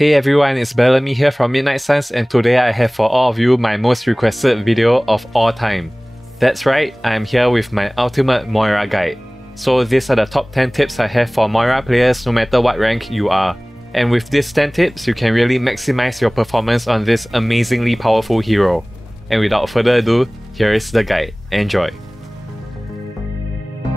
Hey everyone, it's Bellamy here from Midnight Sons and today I have for all of you my most requested video of all time. That's right, I'm here with my ultimate Moira guide. So these are the top 10 tips I have for Moira players no matter what rank you are. And with these 10 tips, you can really maximize your performance on this amazingly powerful hero. And without further ado, here is the guide. Enjoy!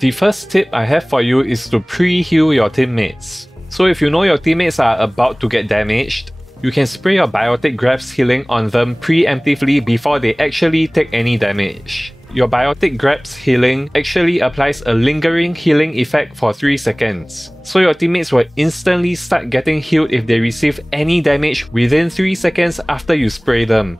The first tip I have for you is to pre-heal your teammates. So if you know your teammates are about to get damaged, you can spray your Biotic Grasp healing on them preemptively before they actually take any damage. Your Biotic Grasp healing actually applies a lingering healing effect for 3 seconds. So your teammates will instantly start getting healed if they receive any damage within 3 seconds after you spray them.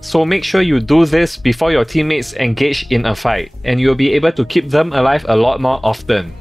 So make sure you do this before your teammates engage in a fight, and you'll be able to keep them alive a lot more often.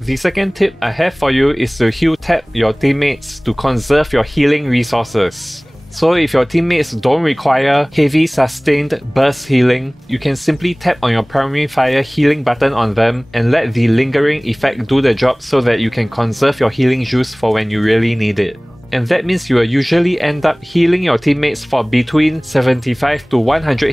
The second tip I have for you is to heal tap your teammates to conserve your healing resources. So if your teammates don't require heavy sustained burst healing, you can simply tap on your primary fire healing button on them and let the lingering effect do the job so that you can conserve your healing juice for when you really need it and that means you will usually end up healing your teammates for between 75 to 100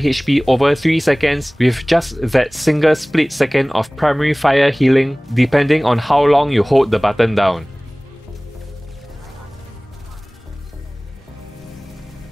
HP over 3 seconds with just that single split second of primary fire healing depending on how long you hold the button down.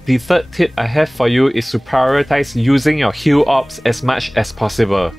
The third tip I have for you is to prioritize using your heal orbs as much as possible.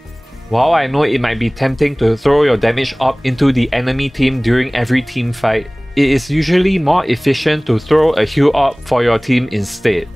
While I know it might be tempting to throw your damage orb into the enemy team during every team fight, it is usually more efficient to throw a heal orb for your team instead.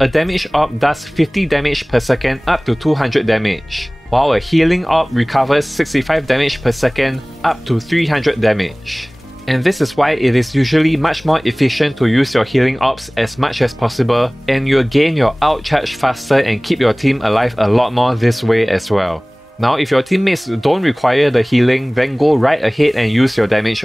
A damage orb does 50 damage per second up to 200 damage, while a healing orb recovers 65 damage per second up to 300 damage. And this is why it is usually much more efficient to use your healing orbs as much as possible, and you'll gain your ult charge faster and keep your team alive a lot more this way as well. Now if your teammates don't require the healing, then go right ahead and use your damage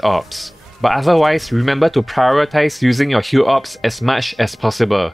orbs. But otherwise, remember to prioritize using your heal orbs as much as possible.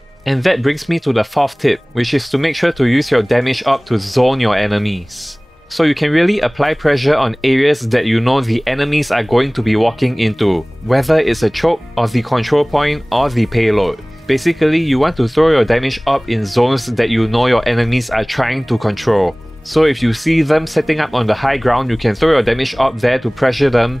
And that brings me to the fourth tip, which is to make sure to use your damage orb to zone your enemies. So you can really apply pressure on areas that you know the enemies are going to be walking into, whether it's a choke or the control point or the payload. Basically, you want to throw your damage orb in zones that you know your enemies are trying to control. So if you see them setting up on the high ground, you can throw your damage orb there to pressure them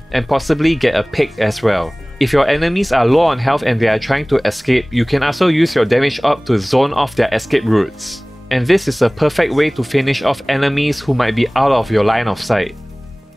and possibly get a pick as well. If your enemies are low on health and they are trying to escape, you can also use your damage orb to zone off their escape routes. And this is a perfect way to finish off enemies who might be out of your line of sight.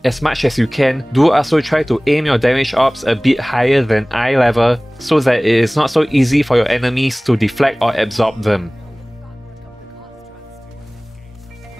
As much as you can, do also try to aim your damage orbs a bit higher than eye level so that it is not so easy for your enemies to deflect or absorb them.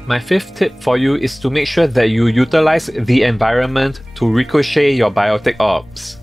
My fifth tip for you is to make sure that you utilize the environment to ricochet your biotic orbs.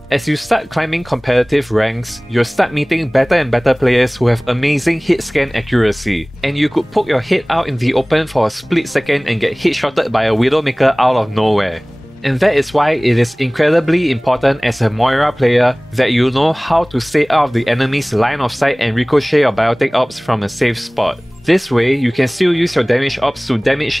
As you start climbing competitive ranks, you'll start meeting better and better players who have amazing hit scan accuracy, and you could poke your head out in the open for a split second and get headshotted by a Widowmaker out of nowhere. And that is why it is incredibly important as a Moira player that you know how to stay out of the enemy's line of sight and ricochet your biotic orbs from a safe spot. This way, you can still use your damage orbs to damage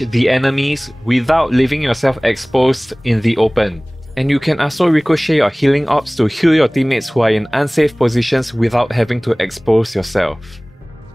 the enemies without leaving yourself exposed in the open. And you can also ricochet your healing orbs to heal your teammates who are in unsafe positions without having to expose yourself.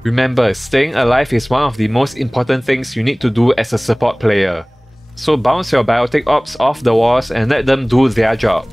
Remember, staying alive is one of the most important things you need to do as a support player. So bounce your biotic orbs off the walls and let them do their job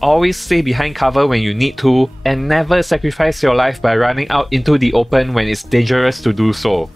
always stay behind cover when you need to, and never sacrifice your life by running out into the open when it's dangerous to do so.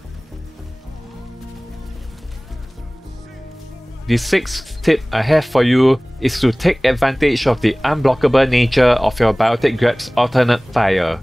The sixth tip I have for you is to take advantage of the unblockable nature of your Biotic Grasp's alternate fire.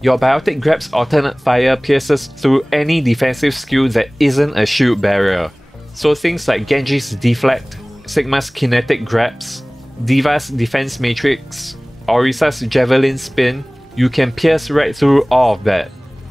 Your Biotic Grasp's alternate fire pierces through any defensive skill that isn't a shield barrier. So things like Genji's Deflect, Sigma's Kinetic Grasp, D.Va's Defense Matrix, Orisa's Javelin Spin, you can pierce right through all of that.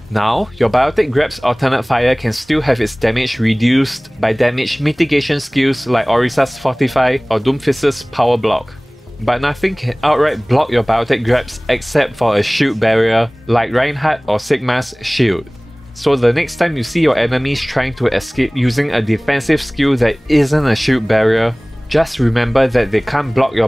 Now, your Biotic Grasp's alternate fire can still have its damage reduced by damage mitigation skills like Orisa's Fortify or Doomfist's Power Block. But nothing can outright block your Biotic Grasp except for a shield barrier like Reinhardt or Sigma's shield. So the next time you see your enemies trying to escape using a defensive skill that isn't a shield barrier, just remember that they can't block your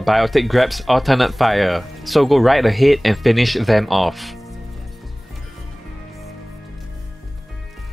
Biotic Grasp's alternate fire, so go right ahead and finish them off.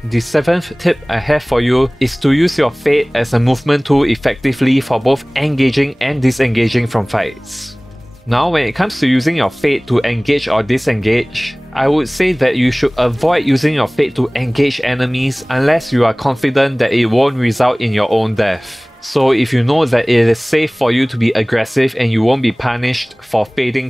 The seventh tip I have for you is to use your Fade as a movement tool effectively for both engaging and disengaging from fights. Now when it comes to using your Fade to engage or disengage, I would say that you should avoid using your Fade to engage enemies unless you are confident that it won't result in your own death. So if you know that it is safe for you to be aggressive and you won't be punished for fading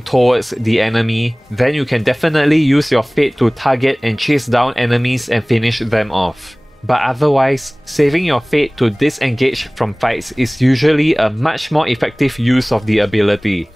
towards the enemy, then you can definitely use your fade to target and chase down enemies and finish them off. But otherwise, saving your fade to disengage from fights is usually a much more effective use of the ability.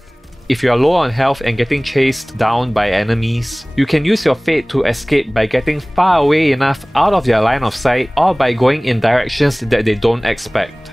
If you are low on health and getting chased down by enemies, you can use your fade to escape by getting far away enough out of their line of sight or by going in directions that they don't expect.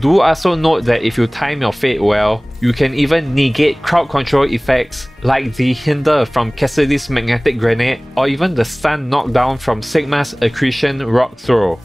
Do also note that if you time your fade well, you can even negate crowd control effects like the hinder from Cassidy's magnetic grenade or even the stun knockdown from Sigma's accretion rock throw.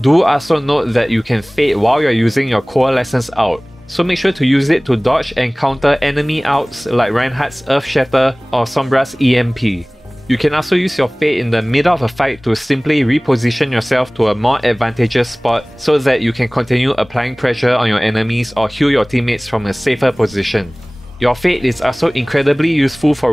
Do also note that you can fade while you're using your coalescence ult, so make sure to use it to dodge and counter enemy ults like Reinhardt's Earth Shatter or Sombra's EMP. You can also use your fade in the middle of a fight to simply reposition yourself to a more advantageous spot so that you can continue applying pressure on your enemies or heal your teammates from a safer position. Your fade is also incredibly useful for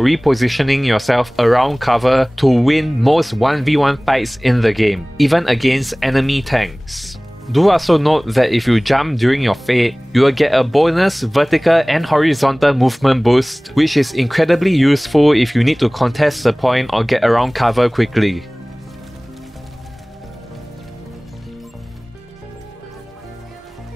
repositioning yourself around cover to win most 1v1 fights in the game, even against enemy tanks. Do also note that if you jump during your fade, you will get a bonus vertical and horizontal movement boost, which is incredibly useful if you need to contest the point or get around cover quickly.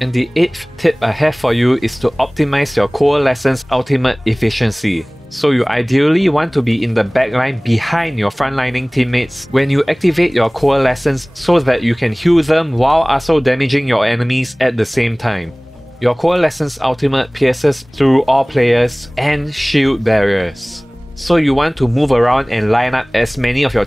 And the 8th tip I have for you is to optimize your Coalescence ultimate efficiency. So you ideally want to be in the backline behind your frontlining teammates when you activate your coalescence so that you can heal them while also damaging your enemies at the same time. Your coalescence ultimate pierces through all players and shield barriers. So you want to move around and line up as many of your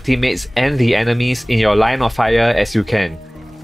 teammates and the enemies in your line of fire as you can.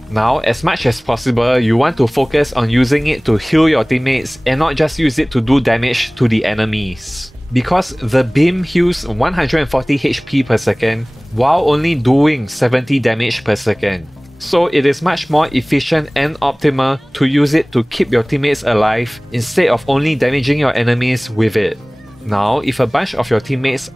Now, as much as possible, you want to focus on using it to heal your teammates and not just use it to do damage to the enemies because the beam heals 140 HP per second while only doing 70 damage per second. So it is much more efficient and optimal to use it to keep your teammates alive instead of only damaging your enemies with it. Now, if a bunch of your teammates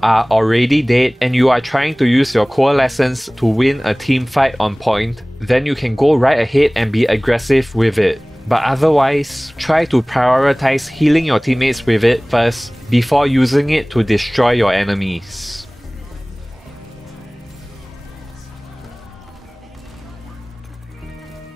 are already dead and you are trying to use your coalescence to win a team fight on point, then you can go right ahead and be aggressive with it. But otherwise, try to prioritize healing your teammates with it first before using it to destroy your enemies.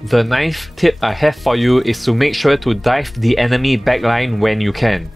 The ninth tip I have for you is to make sure to dive the enemy backline when you can.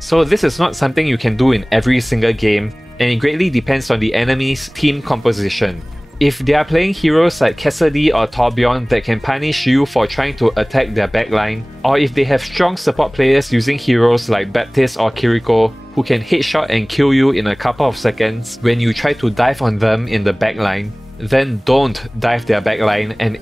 So this is not something you can do in every single game, and it greatly depends on the enemy's team composition. If they are playing heroes like Cassidy or Torbjorn that can punish you for trying to attack their backline, or if they have strong support players using heroes like Baptiste or Kiriko who can headshot and kill you in a couple of seconds when you try to dive on them in the backline, then don't dive their backline and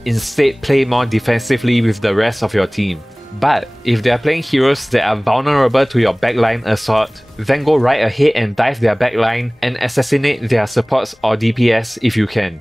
instead play more defensively with the rest of your team. But if they are playing heroes that are vulnerable to your backline assault, then go right ahead and dive their backline and assassinate their supports or DPS if you can.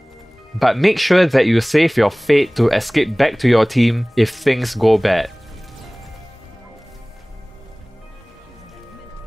But make sure that you save your fade to escape back to your team if things go bad.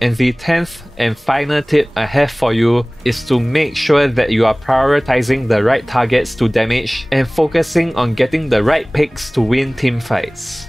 And the 10th and final tip I have for you is to make sure that you are prioritizing the right targets to damage and focusing on getting the right picks to win team fights.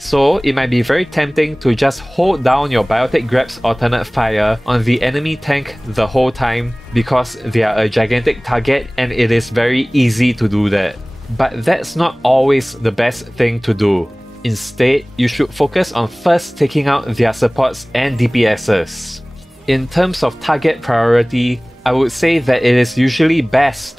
So it might be very tempting to just hold down your Biotic Grasp's alternate fire on the enemy tank the whole time because they are a gigantic target and it is very easy to do that. But that's not always the best thing to do. Instead, you should focus on first taking out their supports and DPSs. In terms of target priority, I would say that it is usually best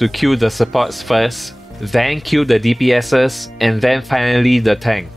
to kill the supports first, then kill the DPSs, and then finally the tank.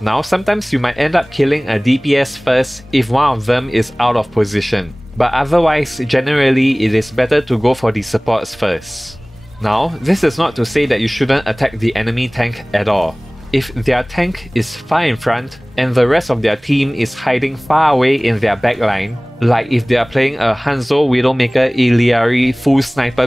Now sometimes you might end up killing a DPS first if one of them is out of position, but otherwise generally it is better to go for the supports first. Now, this is not to say that you shouldn't attack the enemy tank at all. If their tank is far in front and the rest of their team is hiding far away in their backline, like if they are playing a Hanzo Widowmaker Illari full sniper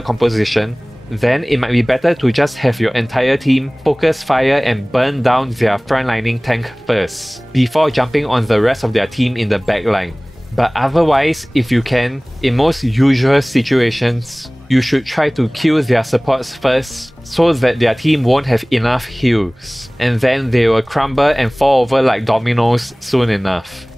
composition, then it might be better to just have your entire team focus fire and burn down their frontlining tank first, before jumping on the rest of their team in the backline. But otherwise, if you can, in most usual situations, you should try to kill their supports first so that their team won't have enough heals, and then they will crumble and fall over like dominoes soon enough.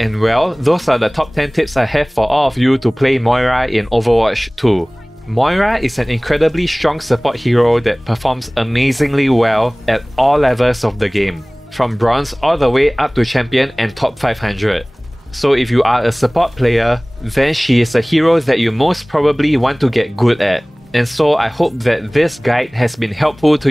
And well, those are the top 10 tips I have for all of you to play Moira in Overwatch 2. Moira is an incredibly strong support hero that performs amazingly well at all levels of the game, from bronze all the way up to champion and top 500. So if you are a support player, then she is a hero that you most probably want to get good at. And so I hope that this guide has been helpful to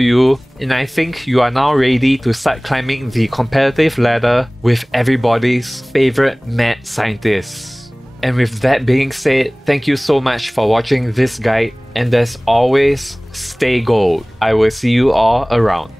you, and I think you are now ready to start climbing the competitive ladder with everybody's favorite mad scientist. And with that being said, thank you so much for watching this guide, and as always, stay gold. I will see you all around.